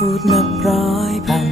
พูดนับร้อยพัน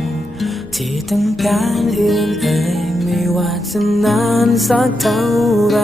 ที่ต้องการเอื่นเอ่ยไม่ว่าจะนานสักเท่าไร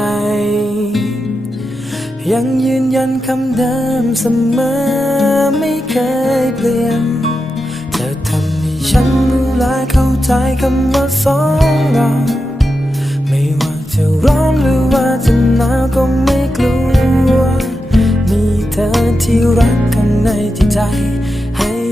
ยังยืนยันคำเดิมเสมอไม่เคยเปลี่ยน เธอทำให้ฉันรู้และเข้าใจคำว่าสองเราไม่ว่าจะร้อนหรือว่าจะหนาวก็ไม่กลัว มีเธอที่รักข้างในจิตใจ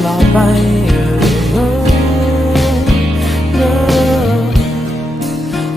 ตลอดไป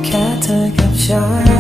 แค่เธอกับฉัน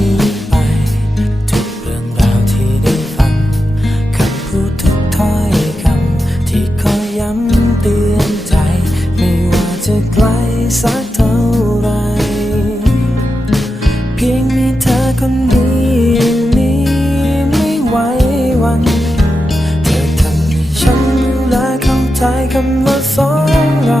คำว่าสองเรา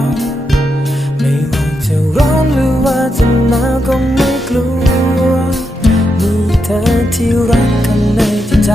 ไม่ว่าจะร้อนหรือว่าจะหนาวก็ไม่กลัว มีเธอที่รักข้างในจิตใจ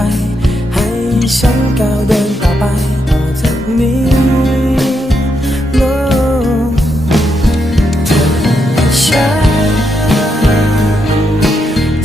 ให้ฉันก้าวเดินต่อไปต่อจากนี้ No เธอและฉัน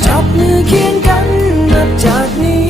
จับมือเคียงกันนับจากนี้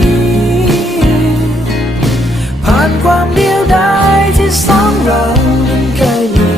ผ่านความเดียวดายที่สอง เรานั้นเคยมี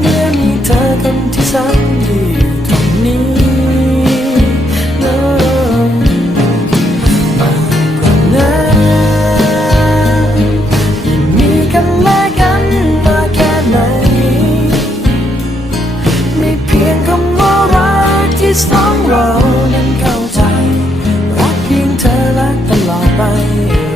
เมื่อมีเธอคนที่สนดีอ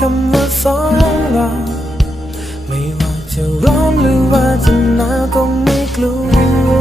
คำว่าสองเรา ไม่ว่าจะร้อนหรือว่าจะหนาวก็ไม่กลัว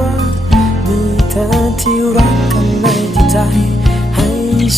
มีเธอที่รักข้างในจิตใจ ให้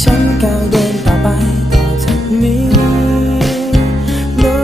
ฉันก้าวเดินต่อไปต่อจากนี้ No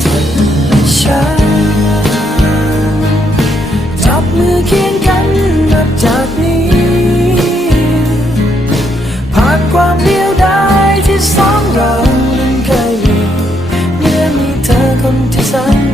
เธอและฉันจับมือเคียงกันนับจากนี้ คนที่แสน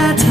that